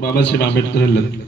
બાબા સાહેબ આંબેડકરે લખ-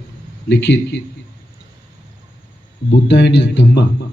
લિખિત બુદ્ધાયની ધમ્મા.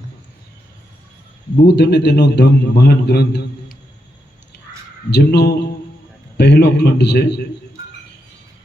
બુદ્ધ અને તેનો ધમ મહાન ગ્રંથ. જેમનો પહેલો ખંડ છે,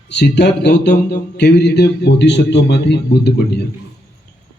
સિદ્ધાર્થ ગૌતમ કેવી રીતે બોધિસત્વમાંથી બુદ્ધ બન્યા?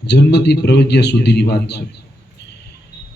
જન્મથી પ્રવજ્યા સુધીની વાત છે.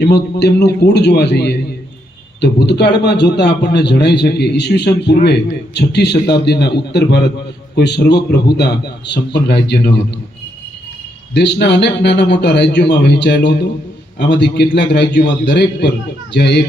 એમાં તેમનું કુળ જોવા જઈએ તો ભૂતકાળમાં જોતા આપણને જણાય છે કે ઈસવીસન પૂર્વે છઠ્ઠી શતાબ્દીના ઉત્તર ભારત કોઈ સર્વપ્રભુતા સંપન્ન રાજ્ય ન હતું. દેશના અનેક નાના મોટા રાજ્યોમાં વહેંચાયેલો હતો. આમાંથી કેટલાક રાજ્યોમાં દરેક પર જ્યાં એક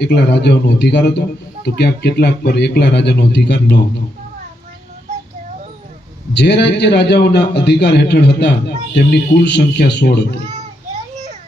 એકલા રાજાઓનો અધિકાર હતો, તો ક્યાંક કેટલાક પર એકલા રાજાનો અધિકાર ન હતો. જે રાજ્ય રાજાઓના અધિકાર હેઠળ હતા, તેમની કુલ સંખ્યા સોળ હતી.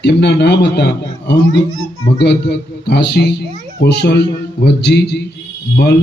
તેમના નામ હતા અંગ મગધ કાશી, કોશલ વજ્જી મલ,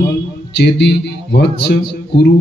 ચેદી, વત્સ, કુરુ,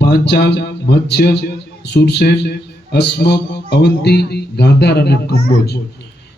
પાંચાલ, મત્સ્ય, સુરસેન અસ્મક અવંતી, ગાંધાર અને કંબોજ.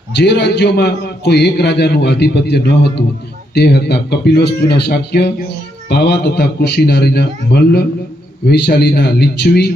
જે રાજ્યોમાં કોઈ એક રાજાનું આધિપત્ય ન હતું, તે હતા કપિલવસ્તુના શાક્ય, પાવા તથા કુશીનારીના મલ્લ, વૈશાલીના લિચ્છવી,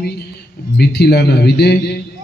મિથિલાના વિદે,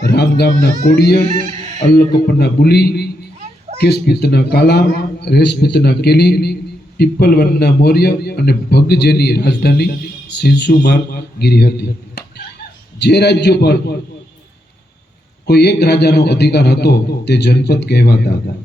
રામગામના કોડિય અલ્લકપના બુલી કેશપિતના કાલામ રેશપિતના કેલી પીપલવનના મૌર્ય અને ભગજેની રાજધાની સિંસુમાર ગીરી હતી. જે રાજ્યો પર કોઈ એક રાજાનો અધિકાર હતો તે જનપદ કહેવાતા હતા.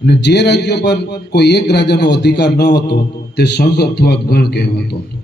અને જે રાજ્યો પર કોઈ એક રાજાનો અધિકાર ન હતો તે સંઘ અથવા ગણ કહેવાતો હતો.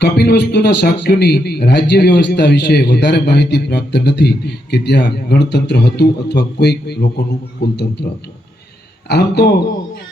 કપિલ વસ્તુના શાક્યોની રાજ્ય વ્યવસ્થા વિશે વધારે માહિતી પ્રાપ્ત નથી કે ત્યાં ગણતંત્ર હતું અથવા કોઈ લોકોનું કુલતંત્ર હતું. આમ તો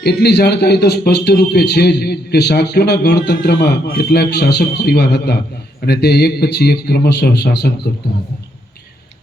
એટલી જાણકારી તો સ્પષ્ટ રૂપે છે જ કે શાક્યોના ગણતંત્રમાં કેટલાક શાસક પરિવાર હતા અને તે એક પછી એક ક્રમશઃ શાસન કરતા હતા.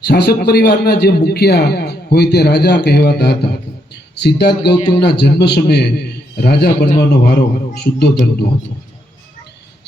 શાસક પરિવારના જે મુખિયા હોય તે રાજા કહેવાતા હતા. સિદ્ધાર્થ ગૌતમના જન્મ સમયે રાજા બનવાનો વારો શુદ્ધોધનનો હતો.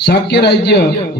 શાક્ય રાજ્ય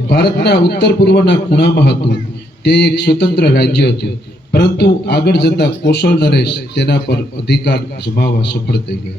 ભારતના ઉત્તર પૂર્વના ખૂણામાં હતું. તે એક સ્વતંત્ર રાજ્ય હતું. પરંતુ આગળ જતા કૌશલ નરેશ તેના પર અધિકાર જમાવવા સફળ થઈ ગયા.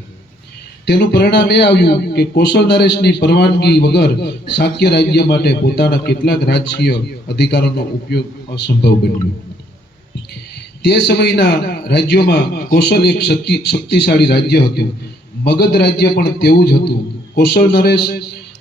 તેનું પરિણામ એ આવ્યું કે કૌશલ નરેશની પરવાનગી વગર શાક્ય રાજ્ય માટે પોતાના કેટલાક રાજકીય અધિકારોનો ઉપયોગ અસંભવ બન્યો. તે સમયના રાજ્યોમાં કૌશલ એક શક્તિ- શક્તિશાળી રાજ્ય હતું. મગધ રાજ્ય પણ તેવું જ હતું. કૌશલ નરેશ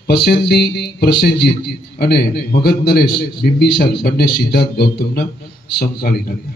પસેન્દી પ્રસેનજીત અને મગધ નરેશ બિંબિસાર બંને સિદ્ધાર્થ ગૌતમના સમકાલીન હતા.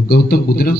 ગૌતમ બુદ્ધના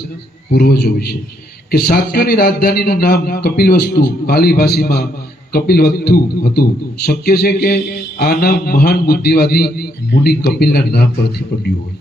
પૂર્વજો વિશે. કે શાક્યોની રાજધાનીનું નામ કપિલવસ્તુ પાલી ભાષીમાં કપિલવસ્તુ હતું. શક્ય છે કે આ નામ મહાન બુદ્ધિવાદી મુનિ કપિલના નામ પરથી પડ્યું હોય.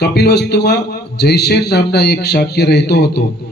કપિલવસ્તુમાં જયસેન નામના એક શાક્ય રહેતો હતો.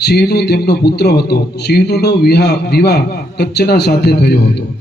સિંહનું તેમનો પુત્ર હતો. સિંહનો વિવાહ વિવાહ કચ્છના સાથે થયો હતો.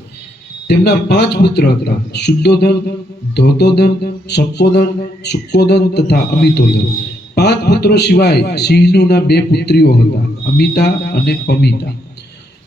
તેમના પાંચ પુત્ર હતા. શુદ્ધોધન, ધોતોધન શક્કોદન સુકોધન તથા અમિતોધન. પાંચ પુત્રો સિવાય સિંહનુના બે પુત્રીઓ હતા, અમિતા અને પમિતા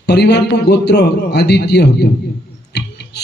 પરિવારનું ગોત્ર આદિત્ય હતું.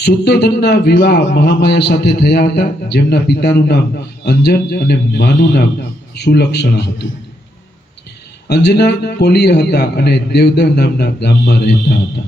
શુદ્ધોધનના વિવાહ મહામાયા સાથે થયા હતા, જેમના પિતાનું નામ અંજન અને માનું નામ સુલક્ષણા હતું. અંજના કોલીય હતા અને દેવદર નામના ગામમાં રહેતા હતા.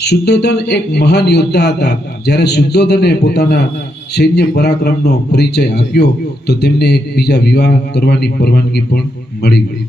શુદ્ધોધન એક મહાન યોદ્ધા હતા. જ્યારે શુદ્ધોધને પોતાના સૈન્ય પરાક્રમનો પરિચય આપ્યો, તો તેમને એક બીજા વિવાહ કરવાની પરવાનગી પણ મળી ગઈ.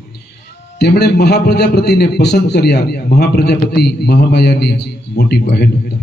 તેમણે મહાપ્રજાપતિને પસંદ કર્યા. મહાપ્રજાપતિ મહામાયાની મોટી બહેન હતા.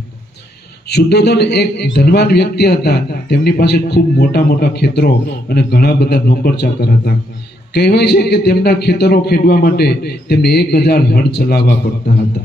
શુદ્ધોધન એક ધનવાન વ્યક્તિ હતા. તેમની પાસે ખૂબ મોટા મોટા ખેતરો અને ઘણા બધા નોકર ચાકર હતા. કહેવાય છે કે તેમના ખેતરો ખેડવા માટે તેમને એક હજાર હળ ચલાવવા પડતા હતા.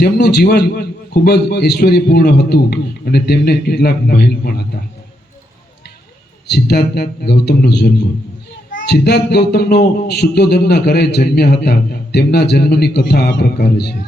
તેમનું જીવન ખૂબ જ ઐશ્વર્યપૂર્ણ હતું અને તેમને કેટલાક મહેલ પણ હતા. સિદ્ધાર્થ ગૌતમનો જન્મ. સિદ્ધાર્થ ગૌતમનો શુદ્ધોધનના ઘરે જન્મ્યા હતા. તેમના જન્મની કથા આ પ્રકારે છે.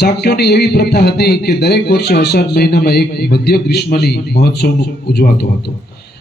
શાક્યોની એવી પ્રથા હતી કે દરેક વર્ષે અષાઢ મહિનામાં એક મધ્ય ગ્રીષ્મની મહોત્સવ ઉજવાતો હતો.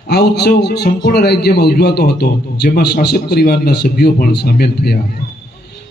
આ ઉત્સવ સંપૂર્ણ રાજ્યમાં ઉજવાતો હતો, જેમાં શાસક પરિવારના સભ્યો પણ સામેલ થયા હતા.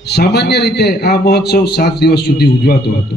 સામાન્ય રીતે આ મહોત્સવ સાત દિવસ સુધી ઉજવાતો હતો.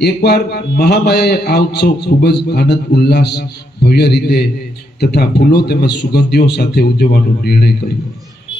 એકવાર મહામાયાએ આ ઉત્સવ ખૂબ જ આનંદ, ઉલ્લાસ, ભવ્ય રીતે તથા ફૂલો તેમજ સુગંધીઓ સાથે ઉજવવાનો નિર્ણય કર્યો.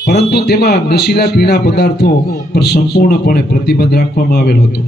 પરંતુ તેમાં નશીલા પીણા પદાર્થો પર સંપૂર્ણપણે પ્રતિબંધ રાખવામાં આવેલ હતો.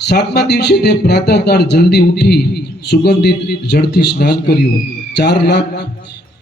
સાતમા દિવસે તે પ્રાતઃકાળ જલ્દી ઉઠી સુગંધિત જળથી સ્નાન કર્યું. ચાર લાખ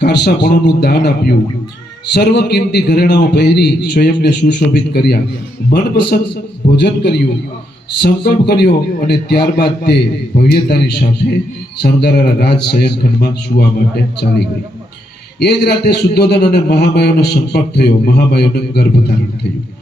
કારસાપણોનું દાન આપ્યું. સર્વ કિંમતી ઘરેણાઓ પહેરી સ્વયંને સુશોભિત કર્યા. મનપસંદ ભોજન કર્યું સંકલ્પ કર્યો અને ત્યારબાદ તે ભવ્યતાની સાથે શણગારા રાજ શયનખંડમાં સુવા માટે ચાલી ગઈ. એ જ રાતે શુદ્ધોધન અને મહામાયોનો સંપર્ક થયો. મહામાયાનું ગર્ભધારણ થયું.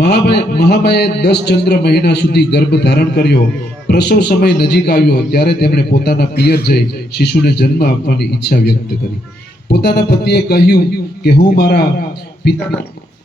મહામાયા દસ ચંદ્ર મહિના સુધી ગર્ભ ધારણ કર્યો. પ્રસવ સમય નજીક આવ્યો. ત્યારે તેમણે પોતાના પિયર જઈ શિશુને જન્મ આપવાની ઈચ્છા વ્યક્ત કરી. પોતાના પતિએ કહ્યું કે હું મારા પિતા,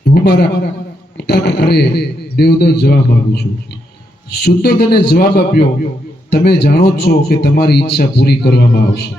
હું મારા પિતાના ઘરે દેવદર જવા માંગુ છું. શુદ્ધોધને જવાબ આપ્યો, તમે જાણો છો કે તમારી ઈચ્છા પૂરી કરવામાં આવશે.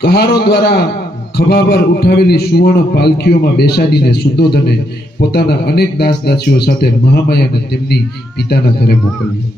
કહારો દ્વારા ખભા પર ઉઠાવેલી સુવર્ણ પાલખીઓમાં બેસાડીને સુદોધને પોતાના અનેક દાસ દાસીઓ સાથે મહામાયાને તેમની પિતાના ઘરે મોકલ્યો.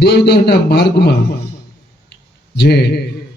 દેવદહના માર્ગમાં જે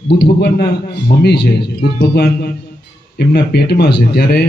બુદ્ધ ભગવાનના મમ્મી છે, બુદ્ધ ભગવાન એમના પેટમાં છે, ત્યારે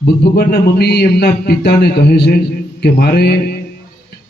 બુદ્ધ ભગવાનના મમ્મી એમના પિતાને કહે છે કે મારે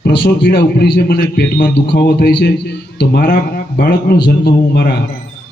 પ્રસવ પીડા ઉપડી છે, મને પેટમાં દુખાવો થાય છે, તો મારા બાળકનો જન્મ હું મારા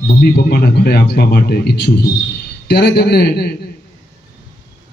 મમ્મી પપ્પાના ઘરે આપવા માટે ઈચ્છું છું. ત્યારે તેમને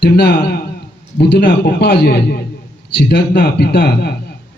તેમના બુદ્ધના પપ્પા જે સિદ્ધાર્થના પિતા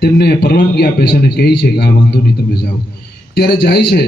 તેમને પરવાનગી આપે છે અને કહે છે કે, આ વાંધો નહીં, તમે જાઓ. ત્યારે જાય છે,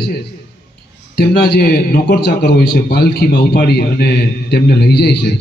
તેમના જે નોકર ચાકર હોય છે, પાલખીમાં ઉપાડી અને તેમને લઈ જાય છે.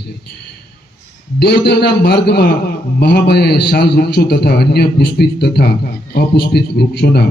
દેવદેવના માર્ગમાં મહામાયાએ શાલ વૃક્ષો તથા અન્ય પુષ્પિત તથા અપુષ્પિત વૃક્ષોના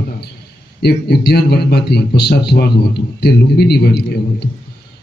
એક ઉદ્યાન વનમાંથી પસાર થવાનું હતું. તે લુંબિની વન કહેવાતું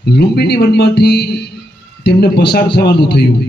લુંબિની વનમાંથી તેમને પસાર થવાનું થયું.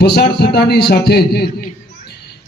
પસાર થતાની સાથે જ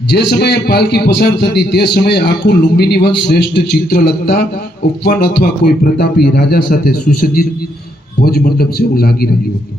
જે સમયે પાલકી પસાર થતી તે સમયે આખું લુંબિની વન શ્રેષ્ઠ ચિત્ર લગતા ઉપવન અથવા કોઈ પ્રતાપી રાજા સાથે સુસજ્જિત ભોજ મંડપ જેવું લાગી રહ્યું હતું.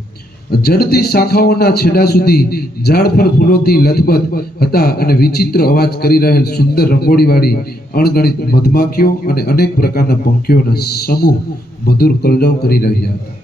જડતી શાખાઓના છેડા સુધી ઝાડ પર ફૂલોથી લથબથ હતા અને વિચિત્ર અવાજ કરી રહેલ સુંદર રંગોળીવાળી અણગણિત મધમાખીઓ અને અનેક પ્રકારના પંખીઓના સમૂહ મધુર કલરવ કરી રહ્યા હતા.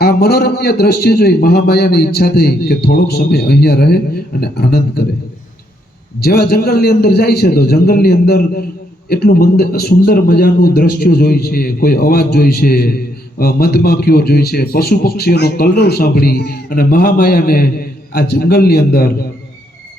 આ મનોરમ્ય દ્રશ્ય જોઈ મહામાયાની ઈચ્છા થઈ કે થોડોક સમય અહીંયા રહે અને આનંદ કરે. જેવા જંગલની અંદર જાય છે તો જંગલની અંદર એટલું મંદ, સુંદર મજાનું દ્રશ્ય જોઈ છે, કોઈ અવાજ જોઈ છે મધમાખીઓ જોઈ છે, પશુ પક્ષીઓનો કલરવ સાંભળી અને મહામાયાને આ જંગલની અંદર,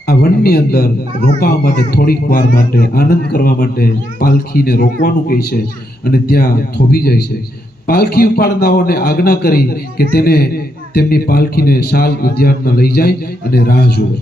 આ વનની અંદર રોકાવા માટે થોડીક વાર માટે આનંદ કરવા માટે પાલખીને રોકવાનું કહે છે અને ત્યાં થોભી જાય છે. પાલખી ઉપાડનાઓને આજ્ઞા કરી કે તેને તેમની પાલખીને શાલ ઉદ્યાનમાં લઈ જાય અને રાહ જુએ.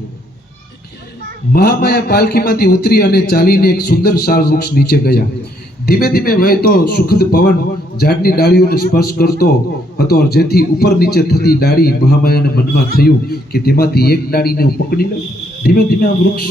મહામાયા પાલખીમાંથી ઉતરી અને ચાલીને એક સુંદર શાલ વૃક્ષ નીચે ગયા. ધીમે ધીમે વહેતો સુખદ પવન ઝાડની ડાળીઓને સ્પર્શ કરતો હતો જેથી ઉપર નીચે થતી ડાળી મહામાયાને મનમાં થયું કે તેમાંથી એક ડાળીને હું પકડી લઉં. ધીમે ધીમે આ વૃક્ષ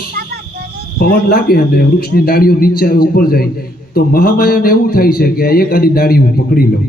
પવન લાગે અને વૃક્ષની ડાળીઓ નીચે આવે, ઉપર જાય. તો મહામાયાને એવું થાય છે કે આ એક આની ડાળી હું પકડી લઉં.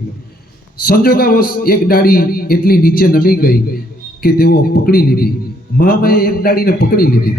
સંજોગાવશ એક ડાળી એટલી નીચે નમી ગઈ કે તેઓ પકડી લીધી. મહામાયાએ એક ડાળીને પકડી લીધી.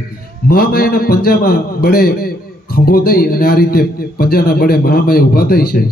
મહામાયાના પંજામાં બળે ખંભો દઈ અને આ રીતે પંજાના બળે મહામાયા ઊભા થઈ છે.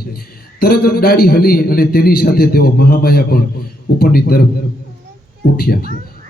તરત જ હલી અને તેની સાથે તેઓ મહામાયા પણ ઉપરની તરફ ઉઠ્યા.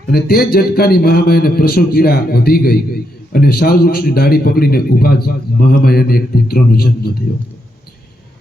અને તે ઝટકાની મહામાયાને પ્રસવ પીડા વધી ગઈ અને શાલ વૃક્ષની ડાળી પકડીને ઊભા જ મહામાયાને એક પુત્રનો જન્મ થયો.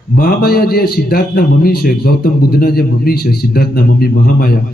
મહામાયા જે સિદ્ધાર્થના મમ્મી છે, ગૌતમ બુદ્ધના જે મમ્મી છે, સિદ્ધાર્થના મમ્મી મહામાયા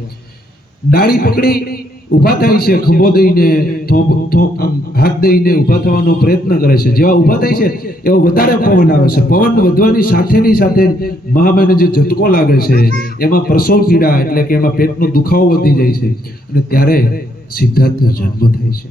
ડાળી પકડી ઊભા થાય છે, ખંભો દઈને થોપ થોપ આમ હાથ દઈને ઊભા થવાનો પ્રયત્ન કરે છે. જેવા ઊભા થાય છે, એવો વધારે પવન આવે છે. પવન વધવાની સાથેની સાથે જ જે ઝટકો લાગે છે, એમાં પ્રસવ પીડા એટલે કે એમાં પેટનો દુખાવો વધી જાય છે. અને ત્યારે સિદ્ધાર્થનો જન્મ થાય છે.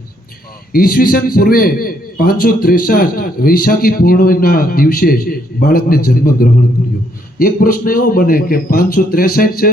ઈસવીસન પૂર્વે પાંચસો ત્રેસઠ વૈશાખી પૂર્ણિમાના દિવસે બાળકને જન્મ ગ્રહણ કર્યો. એક પ્રશ્ન એવો બને કે પાંચસો ત્રેસઠ છે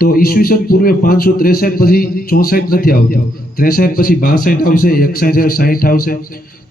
તો ઈસવીસન પૂર્વે પાંચસો ત્રેસઠ પછી ચોસઠ નથી આવતું. ત્રેસઠ પછી બાસઠ આવશે, એકસાઠ સાઠ આવશે.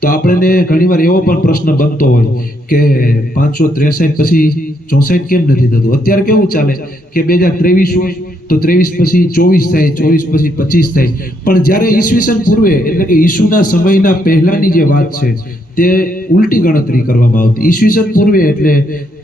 તો આપણને ઘણીવાર એવો પણ પ્રશ્ન બનતો હોય કે પાંચસો ત્રેસઠ પછી ચોસઠ કેમ નથી થતું? અત્યારે કેવું ચાલે કે બે હજાર ત્રેવીસ હોય તો ત્રેવીસ પછી ચોવીસ થાય, ચોવીસ પછી પચીસ થાય. પણ જ્યારે ઈસવીસન પૂર્વે, એટલે કે ઈસુના સમયના પહેલાની જે વાત છે, તે ઉલટી ગણતરી કરવામાં આવતી. ઈસવીસન પૂર્વે એટલે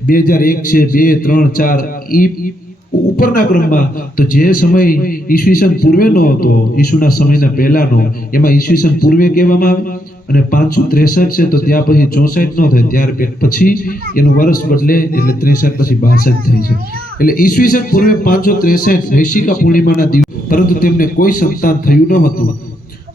બે હજાર એક છે, બે, ત્રણ, ચાર, ઈ ઉપરના ક્રમમાં તો જે સમય ઈસવીસન પૂર્વેનો હતો, ઈસુના સમયના પહેલાનો, એમાં ઈસવીસન પૂર્વે કહેવામાં આવે અને પાંચસો ત્રેસઠ છે તો ત્યાં પછી ચોસઠ નો થાય, ત્યાર પછી એનું વર્ષ બદલે એટલે ત્રેસઠ પછી બાસઠ થાય છે. એટલે ઈસવીસન પૂર્વે પાંચસો ત્રેસઠ વૈશિકા પૂર્ણિમાના દિવસ પરંતુ તેમને કોઈ સંતાન થયું ન હતું.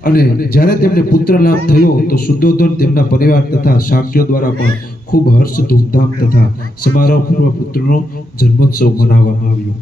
અને જ્યારે તેમને પુત્ર લાભ થયો, તો શુદ્ધોધન તેમના પરિવાર તથા શાક્યો દ્વારા પણ ખૂબ હર્ષ, ધૂમધામ તથા સમારોહપૂર્વક પુત્રનો જન્મોત્સવ મનાવવામાં આવ્યો.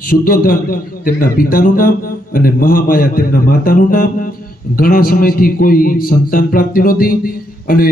શુદ્ધોધન તેમના પિતાનું નામ અને મહામાયા તેમના માતાનું નામ. ઘણા સમયથી કોઈ સંતાન પ્રાપ્તિ નહોતી અને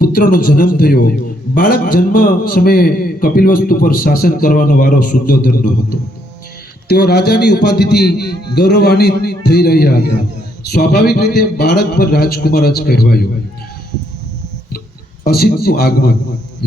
પુત્રનો જન્મ થયો. બાળક જન્મ સમયે કપિલવસ્તુ પર શાસન કરવાનો વારો શુદ્ધોધનનો હતો. તેઓ રાજાની ઉપાધિથી ગૌરવાન્વિત થઈ રહ્યા હતા. સ્વાભાવિક રીતે બાળક પર રાજકુમાર જ કહેવાયો. અસિતનું આગમન.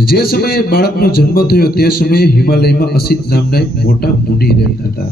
જે સમયે બાળકનો જન્મ થયો તે સમયે હિમાલયમાં અસિત નામના એક મોટા મુનિ રહેતા હતા.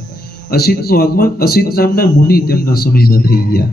અસિતનું આગમન અસિત નામના મુનિ તેમના સમયમાં થઈ ગયા.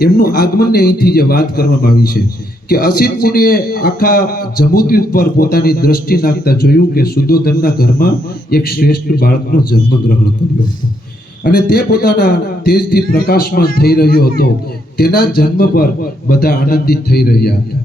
એમનું આગમનને અહીંથી જે વાત કરવામાં આવી છે કે અસિત મુનિએ આખા જમુદ્વીપ પર પોતાની દ્રષ્ટિ નાખતા જોયું કે સુદોધનના ઘરમાં એક શ્રેષ્ઠ બાળકનો જન્મ ગ્રહણ કર્યો હતો. અને તે પોતાના તેજથી પ્રકાશમાન થઈ રહ્યો હતો. તેના જન્મ પર બધા આનંદિત થઈ રહ્યા હતા.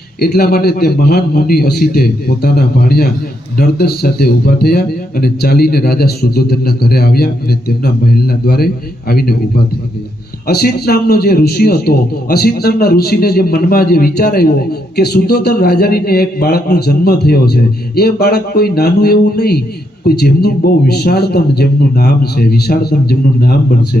એટલા માટે તે મહાન મુનિ અસિતે પોતાના ભાણિયા નરદસ સાથે ઊભા થયા અને ચાલીને રાજા સુદોધનના ઘરે આવ્યા અને તેમના મહેલના દ્વારે આવીને ઊભા થઈ ગયા અસિત નામનો જે ઋષિ હતો, અસિત નામના ઋષિને જે મનમાં જે વિચાર આવ્યો કે સુદોધન રાજાનીને એક બાળકનો જન્મ થયો છે, એ બાળક કોઈ નાનું એવું નહીં કોઈ જેમનું બહુ વિશાળતમ જેમનું નામ છે, વિશાળતમ જેમનું નામ બનશે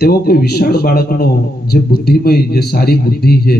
તેવો કોઈ વિશાળ બાળકનો જે બુદ્ધિમય, જે સારી બુદ્ધિ છે,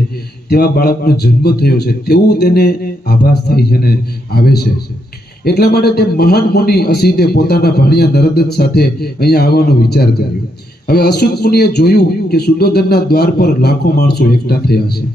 તેવા બાળકનો જન્મ થયો છે, તેવું તેને આભાસ થઈ છે ને આવે છે. એટલા માટે તે મહાન મુનિ અસિતે પોતાના ભાણિયા નરદત સાથે અહીંયા આવવાનો વિચાર કર્યો. હવે અસુત મુનિએ જોયું કે સુદોધનના દ્વાર પર લાખો માણસો એકઠા થયા છે.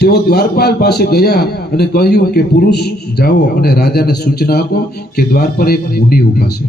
તેઓ દ્વારપાલ પાસે ગયા અને કહ્યું કે, પુરુષ, જાઓ અને રાજાને સૂચના આપો કે દ્વાર પર એક મૂડી ઊભા છે.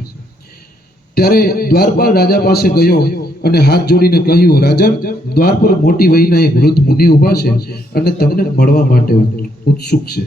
ત્યારે દ્વારપાલ રાજા પાસે ગયો અને હાથ જોડીને કહ્યું રાજન દ્વાર પર મોટી વયના એક વૃદ્ધ મુનિ ઊભા છે અને તમને મળવા માટે ઉત્સુક છે.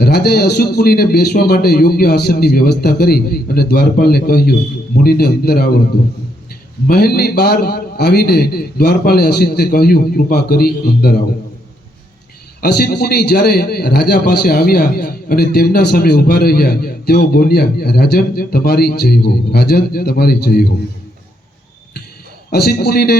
રાજાએ અશુદ્ધ મુનિને બેસવા માટે યોગ્ય આસનની વ્યવસ્થા કરી અને દ્વારપાલને કહ્યું, મુનિને અંદર આવવા દો મહેલની બહાર આવીને દ્વારપાલે અસિતને કહ્યું, કૃપા કરી અંદર આવો. અસિત મુનિ જ્યારે રાજા પાસે આવ્યા અને તેમના સામે ઊભા રહ્યા, તેઓ બોલ્યા, રાજન, તમારી જય હો, રાજન, તમારી જય હો. અસિત મુનિને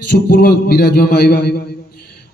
સુખપૂર્વક બિરાજવામાં આવ્યા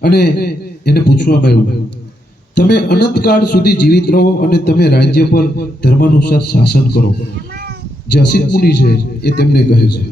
અને એને પૂછવામાં આવ્યું, તમે અનંતકાળ સુધી જીવિત રહો અને તમે રાજ્ય પર ધર્માનુસાર શાસન કરો. જે અસિત મુનિ છે એ તેમને કહે છે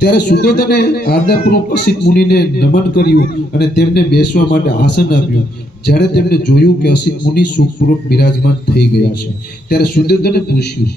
ત્યારે સુદોધને આર્દાપૂર્વક અસિત મુનિને નમન કર્યું અને તેમને બેસવા માટે આસન આપ્યું. જ્યારે તેમણે જોયું કે અસિત મુનિ સુખપૂર્વક બિરાજમાન થઈ ગયા છે, ત્યારે સુદોધને પૂછ્યું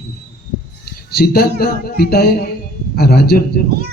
સિદ્ધાર્થના પિતાએ આ રાજન,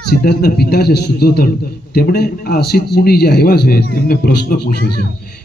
સિદ્ધાર્થના પિતા છે સુદોધન તેમણે આ અસિત મુનિ જે આવ્યા છે, તેમને પ્રશ્ન પૂછે છે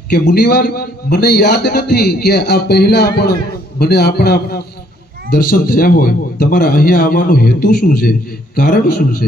કે મુનિવાર, મને યાદ નથી કે આ પહેલા પણ મને આપણા દર્શન થયા હોય, તમારા અહીંયા આવવાનો હેતુ શું છે? કારણ શું છે?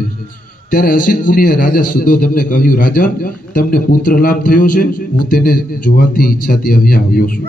ત્યારે અસિત મુનિએ રાજા સુદોધનને કહ્યું, રાજન, તમને પુત્ર લાભ થયો છે. હું તેને જોવાથી ઈચ્છાથી અહીંયા આવ્યો છું.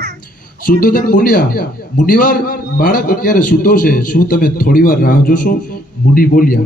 સુદોધન બોલ્યા, મુનિવાર, બાળક અત્યારે સૂતો છે. શું તમે થોડી વાર રાહ જોશો? મુનિ બોલ્યા,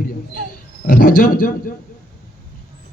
રાજન,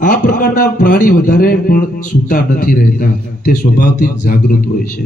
આ પ્રકારના પ્રાણી વધારે પણ સૂતા નથી રહેતા. તે સ્વભાવથી જાગૃત હોય છે.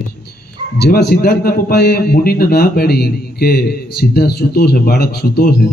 જેવા સિદ્ધાર્થના પપ્પાએ મુનિને ના પાડી કે સિદ્ધાર્થ સૂતો છે, બાળક સૂતો છે.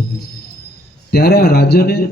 ત્યારે આ રાજાને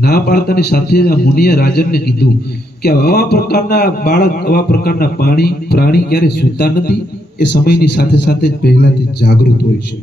ના પાડતાની સાથે આ મુનિએ રાજનને કીધું કે આવા પ્રકારના બાળક, આવા પ્રકારના પાણી, પ્રાણી ક્યારે સૂતા નથી. એ સમયની સાથે સાથે જ પહેલાથી જાગૃત હોય છે.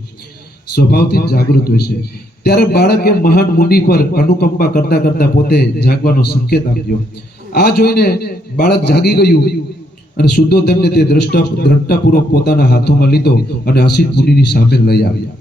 સ્વભાવથી જાગૃત હોય છે. ત્યારે બાળકે મહાન મુનિ પર અનુકંપા કરતા કરતા પોતે જાગવાનો સંકેત આપ્યો. આ જોઈને બાળક જાગી ગયું. અને શુદ્ધોધનને તે દ્રષ્ટા દ્રષ્ટાપૂર્વક પોતાના હાથોમાં લીધો અને અસિત મુનિની સામે લઈ આવ્યા.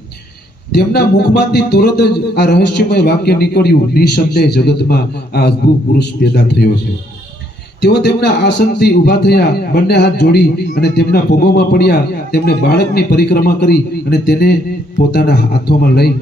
તેમના મુખમાંથી તુરત જ આ રહસ્યમય વાક્ય નીકળ્યું. નિસંદેહ જગતમાં આ અદ્ભુત પુરુષ પેદા થયો છે. તેઓ તેમના આસનથી ઊભા થયા, બંને હાથ જોડી અને તેમના પગોમાં પડ્યા. તેમણે બાળકની પરિક્રમા કરી અને તેને પોતાના હાથોમાં લઈ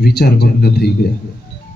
વિચારમગ્ન થઈ ગયા.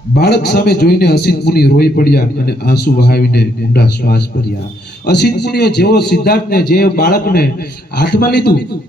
બાળક સામે જોઈને અસિત મુનિ રોઈ પડ્યા અને આંસુ વહાવીને ઊંડા શ્વાસ ભર્યા. અસિત મુનિએ જેવો સિદ્ધાર્થને, જે બાળકને હાથમાં લીધું,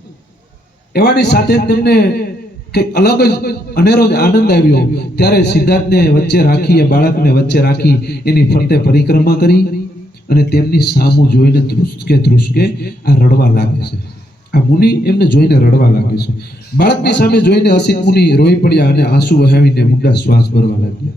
એવાની સાથે તેમને કંઈક અલગ જ અનેરો જ આનંદ આવ્યો. ત્યારે સિદ્ધાર્થને વચ્ચે રાખી, એ બાળકને વચ્ચે રાખી એની ફરતે પરિક્રમા કરી અને તેમની સામું જોઈને ધ્રુસકે ધ્રુસકે આ રડવા લાગે છે. આ મુનિ એમને જોઈને રડવા લાગે છે. બાળકની સામે જોઈને અસિત મુનિ રોઈ પડ્યા અને આંસુ વહાવીને મુંડા શ્વાસ ભરવા લાગ્યા.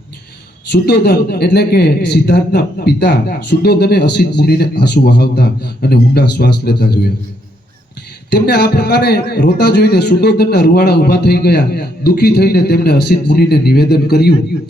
સુદ્યોધન એટલે કે સિદ્ધાર્થના પિતા સુદ્યોધને અસિત મુનિને આંસુ વહાવતા અને ઊંડા શ્વાસ લેતા જોયા. તેમને આ પ્રકારે રોતા જોઈને સુદોધનના રૂવાડા ઊભા થઈ ગયા. દુઃખી થઈને તેમણે અસિત મુનિને નિવેદન કર્યું.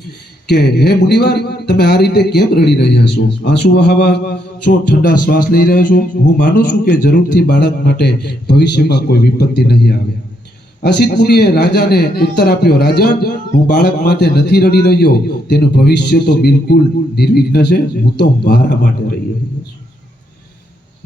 કે, હે મુનિવાર, તમે આ રીતે કેમ રડી રહ્યા છો? આંસુ વહાવા, છો ઠંડા શ્વાસ લઈ રહ્યો છો? હું માનું છું કે જરૂરથી બાળક માટે ભવિષ્યમાં કોઈ વિપત્તિ નહીં આવે. અસિત મુનિએ રાજાને ઉત્તર આપ્યો રાજન હું બાળક માટે નથી રડી રહ્યો. તેનું ભવિષ્ય તો બિલકુલ નિર્વિઘ્ન છે. હું તો મારા માટે રહી રહ્યો છું.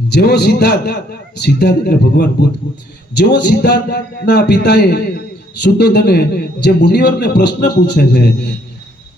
જેવો સિદ્ધાર્થ સિદ્ધાર્થ એટલે ભગવાન બુદ્ધ. જેવો સિદ્ધાર્થના પિતાએ સુદોધને, જે મુનિવરને પ્રશ્ન પૂછે છે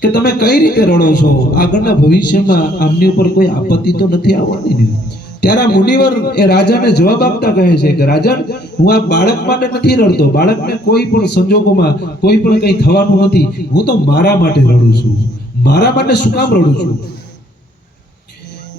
કે તમે કઈ રીતે રડો છો? આગળના ભવિષ્યમાં આમની ઉપર કોઈ આપત્તિ તો નથી આવવાની ને? ત્યારે મુનિવર એ રાજાને જવાબ આપતા કહે છે કે, રાજન, હું આ બાળક માટે નથી રડતો. બાળકને કોઈ પણ સંજોગોમાં કોઈ પણ કંઈ થવાનું નથી. હું તો મારા માટે રડું છું. મારા માટે શું કામ રડું છું?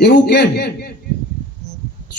એવું કેમ?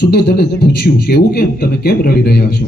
સુદોધને પૂછ્યું કે, એવું કેમ? તમે કેમ રડી રહ્યા છો?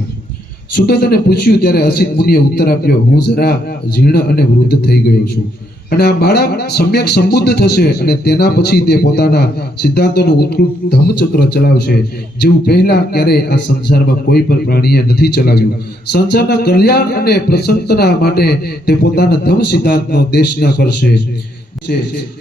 સુદોધને પૂછ્યું, ત્યારે અસિત મુનિએ ઉત્તર આપ્યો, હું જરા જીર્ણ અને વૃદ્ધ થઈ ગયો છું. અને આ બાળક સમ્યક સંબુદ્ધ થશે અને તેના પછી તે પોતાના સિદ્ધાંતોનું ઉત્કૃત ધમચક્ર ચલાવશે. જેવું પહેલા ક્યારેય આ સંસારમાં કોઈ પણ પ્રાણીએ નથી ચલાવ્યું. સંસારના કલ્યાણ અને પ્રસન્નતા માટે તે પોતાના ધમ સિદ્ધાંતનો દેશના કરશે.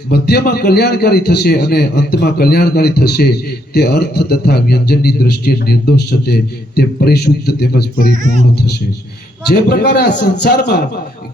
મધ્યમાં કલ્યાણકારી થશે અને અંતમાં કલ્યાણકારી થશે. તે અર્થ તથા વ્યંજનની દ્રષ્ટિએ નિર્દોષ થશે તે પરિશુદ્ધ તેમજ પરિપૂર્ણ થશે. જે પ્રકારે આ સંસારમાં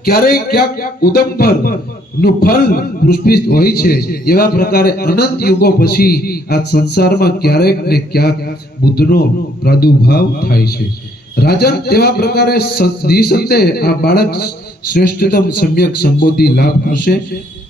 ક્યારેય ક્યાંક ઉદંબરનું ફલ પુષ્પિત હોય છે, એવા પ્રકારે અનંત યુગો પછી આ સંસારમાં ક્યારેક ને ક્યાંક બુદ્ધનો પ્રાદુર્ભાવ થાય છે. રાજન તેવા પ્રકારે નિસંદેહ આ બાળક શ્રેષ્ઠતમ સમ્યક સંબોધિ લાભ કરશે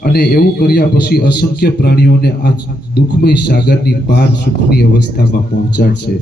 અને એવું કર્યા પછી અસંખ્ય પ્રાણીઓને આ દુઃખમય સાગરની પાર સુખની અવસ્થામાં પહોંચાડશે.